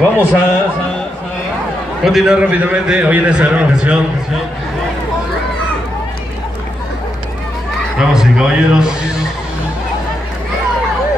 Vamos a continuar rápidamente hoy en esta gran ocasión. Vamos y caballeros.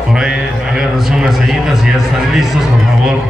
Por ahí háganos unas sellitas y ya están listos, por favor.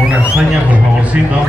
Una seña, por favorcito.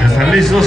¿Ya están listos?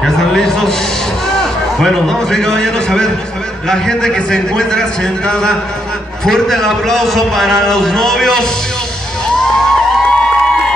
¿Ya están listos? Ir caballeros a ver la gente que se encuentra sentada. Fuerte el aplauso para los novios.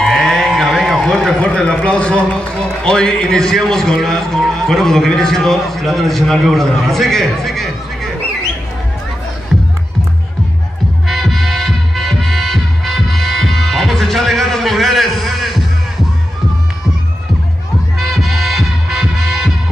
Venga, venga, fuerte, fuerte el aplauso. Hoy iniciamos con la, bueno, con lo que viene siendo la tradicional vibra de que, así que.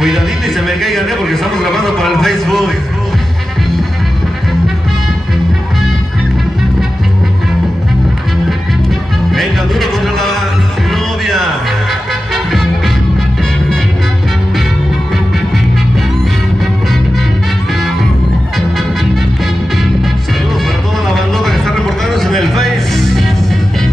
Cuidadito y se me caigan, ¿eh? porque estamos grabando para el Facebook.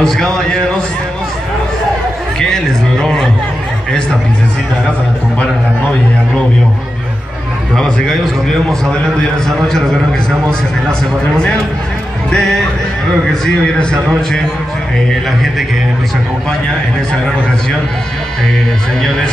Los caballeros. ¿Qué les duró esta princesita acá para tumbar a la novia y al novio? Vamos a seguir, continuamos adelante ya en esta noche. Recuerden que estamos en enlace matrimonial de, creo que sí, hoy en esta noche, eh, la gente que nos acompaña en esta gran ocasión, eh, señores,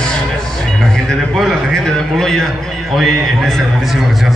eh, la gente de Puebla, la gente de Moloya, hoy en esta grandísima ocasión.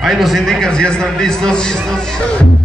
Ahí nos indican si ya están listos.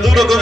Duro contra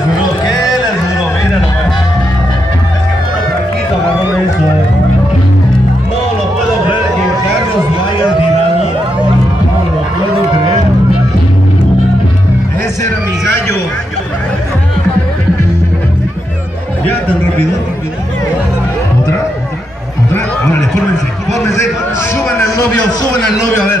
suban al novio, a ver.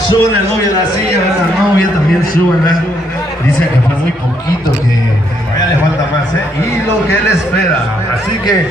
Suban al novio a la silla, a la novia también súbanla. Dice que fue muy poquito, que todavía le falta más, ¿eh? Y lo que él espera. Así que,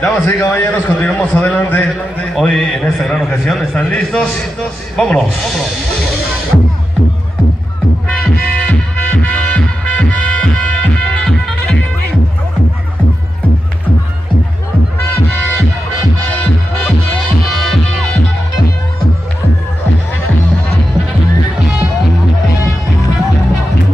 damas y caballeros, continuamos adelante. Hoy en esta gran ocasión, ¿están listos? Vámonos.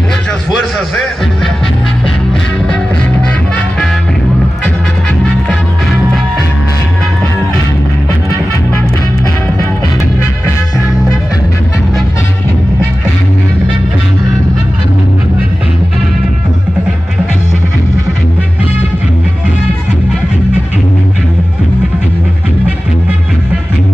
Muchas fuerzas, ¿eh?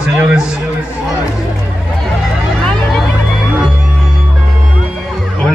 Señores.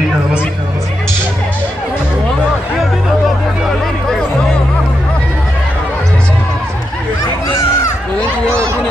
Nada más.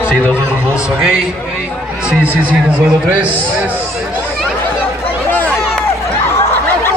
Sí, dos, dos, dos, ok. Sí, sí, sí, dos, dos, tres.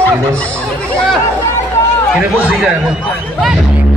Sí, dos. ¿Quiere música? Ahí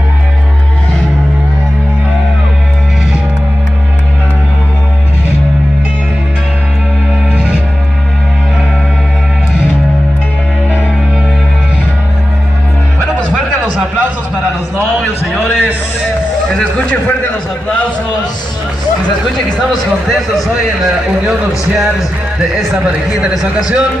Que se escuche que estamos contentos hoy en la unión nupcial de esta parejita en esta ocasión.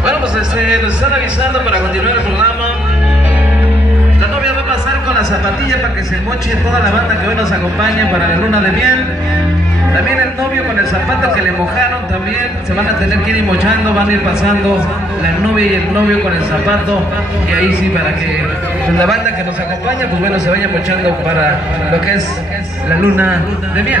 También se van a tener que ir mochando, van a ir pasando la novia y el novio con el zapato y ahí sí para que pues, la banda que nos acompaña pues bueno se vaya mochando para lo que es la luna de miel.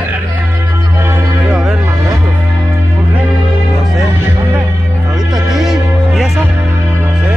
No sé. ¿Dónde? Ahorita aquí. ¿Y eso? No sé.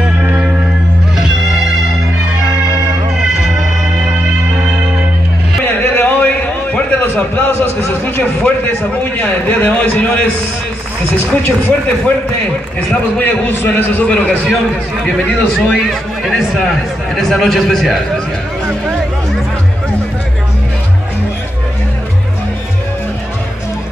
El día de hoy, fuerte los aplausos, que se escuche fuerte esa bulla el día de hoy, señores. Que se fuerte, fuerte. Estamos muy a gusto en esta super ocasión. Bienvenidos hoy en esta, en esta noche especial.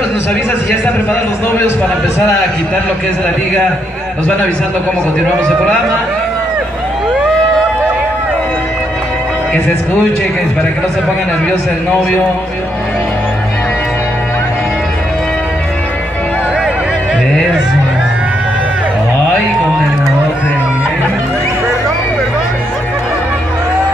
Nos avisa si ya están preparados los novios para empezar a quitar lo que es la liga. Nos van avisando cómo continuamos el programa. Que se escuche, que para que no se ponga nervioso el novio.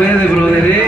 Puede, brother.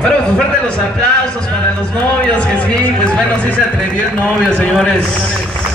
Bueno, pues fuerte los aplausos para los novios, que sí, pues bueno, sí se atrevió el novio, señores.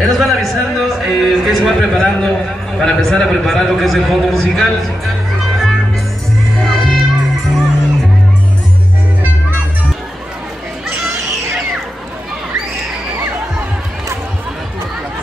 Él nos van avisando eh, que se va preparando para empezar a preparar lo que es el fondo musical.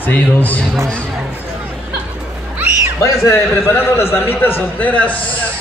Sí, dos. Váyanse preparando las damitas solteras.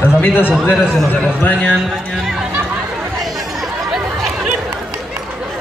Las damitas solteras que nos acompañan.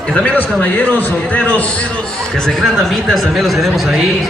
Y también los caballeros solteros que se crean damitas, también los tenemos ahí.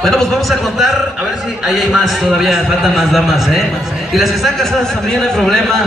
Bueno, pues vamos a contar, a ver si ahí hay más todavía, faltan más damas, ¿eh? Y las que están casadas también, no hay problema.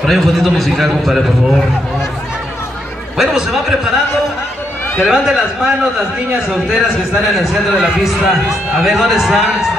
Por ahí un fondito musical, compadre, por favor. Bueno, pues se va preparando. Que levanten las manos las niñas solteras que están en el centro de la pista. A ver, ¿dónde están?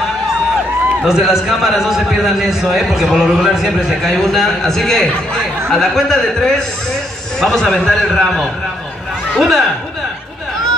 Los de las cámaras no se pierdan eso, ¿eh? Porque por lo regular siempre se cae una. Así que, a la cuenta de tres, vamos a aventar el ramo. Una,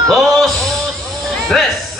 dos, tres.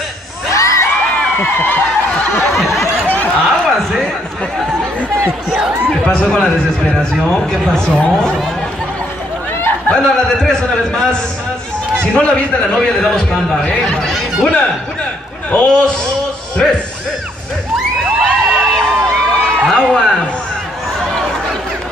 Aguas, ¿eh? ¿Qué pasó con la desesperación? ¿Qué pasó? Bueno, a la de tres una vez más. Si no la avienta la novia, le damos pamba, ¿eh? Una, dos, tres.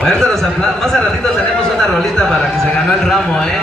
Ahorita los Más a ratito tenemos una rolita para que se ganó el ramo, ¿eh?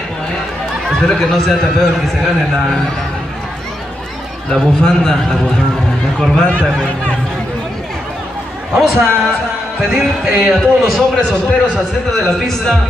Espero que no sea tan feo el que se gane la... La bufanda, la bufanda, la corbata, güey. Vamos a pedir eh, a todos los hombres solteros al centro de la pista.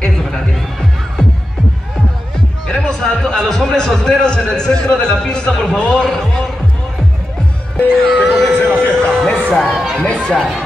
Esto me la tiene. Queremos a, los hombres solteros en el centro de la pista, por favor. Mesa, mesa, mesa que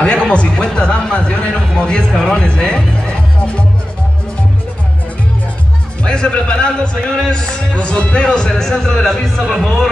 Había como 50 damas y ahora eran como 10 cabrones, ¿eh? Váyanse preparando, señores. Los solteros en el centro de la pista, por favor.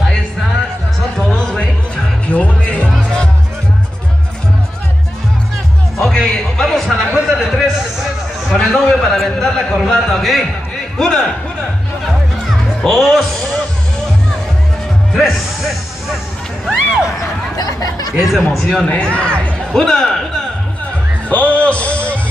Ahí está. Son todos, güey. ¡Qué! Ok, vamos a la cuenta de tres con el novio para aventar la corbata, ¿ok? Una, dos, tres. Es emoción, ¿eh? Una, dos,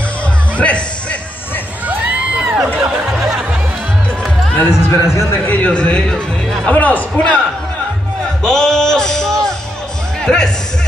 tres. La desesperación de aquellos, ¿eh? Vámonos, una, dos, tres.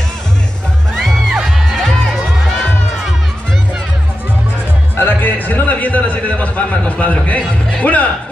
A la que, si no la viendo, ahora sí le damos palma, compadre, ¿ok? Una,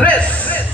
tres.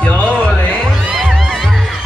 ¡Qué ole, eh!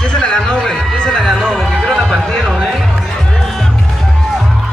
¿Quién se la ganó, güey? ¿Quién se la ganó? Porque creo la partieron, ¿eh?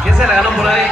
¿Quién se la ganó por ahí.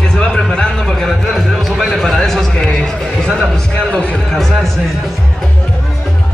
Que se va preparando porque nosotros les tenemos un baile para esos que pues, andan buscando que casarse.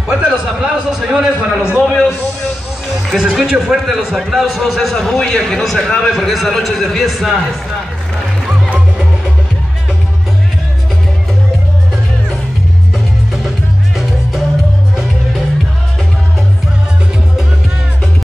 Fuerte los aplausos, señores, para los novios. Que se escuchen fuerte los aplausos, esa bulla que no se acabe porque esta noche es de fiesta.